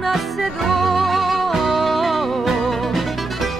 να σε δω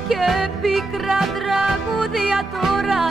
και πικρά τραγούδια τώρα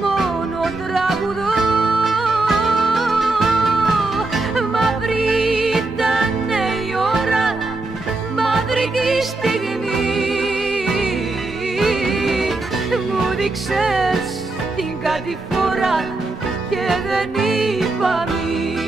μόνο τραγουδώ. Μαύρη ήταν η ώρα, μαύρη και στιγμή. Μου δείξες την κατηφόρα και δεν είπα μη.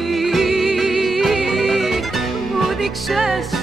Μου δείξες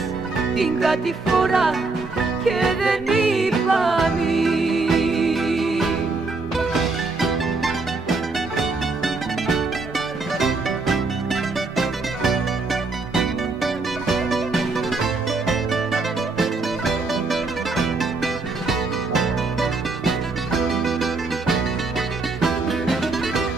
την κατηφόρα και δεν είπα μη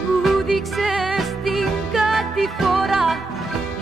Μου δείξες την κατηφόρα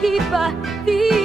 είπα τι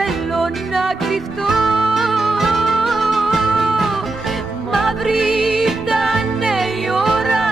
θέλω να κρυφτώ. Μαύρη ήταν η ώρα,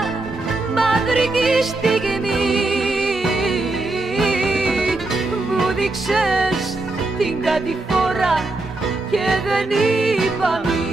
μαύρη και η στιγμή. Μου δείξες την κατηφόρα και δεν είπα μη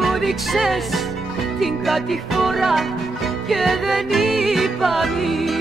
Μου δείξες την κατηφόρα και δεν είπα μη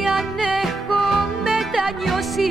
κι αν έχω μετανιώσει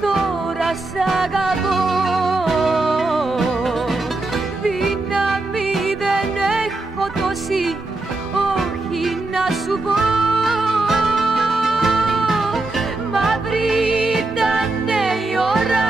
τώρα σ' αγαπώ. Δύναμη δεν έχω τόση όχι να σου πω. Μαύρη ήταν η ώρα,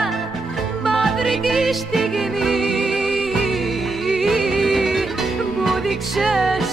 μαύρη και η στιγμή. Μου δείξες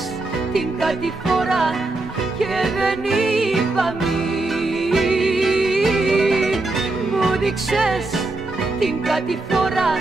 την κατηφόρα Μου δείξες την κατηφόρα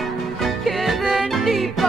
και δεν είπα